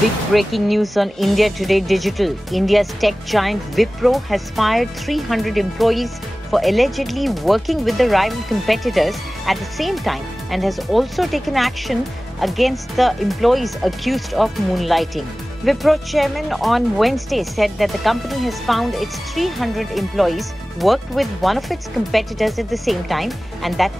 Big breaking news on India Today Digital. India's tech giant Wipro has fired 300 employees for allegedly working with the rival competitors at the same time and has also taken action against the employees accused of moonlighting. Wipro chairman on Wednesday said that the company has found its 300 employees worked with one of its competitors at the same time and that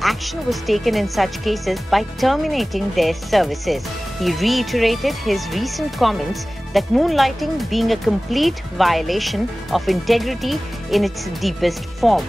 action was taken in such cases by terminating their services. He reiterated his recent comments that moonlighting being a complete violation of integrity in its deepest form.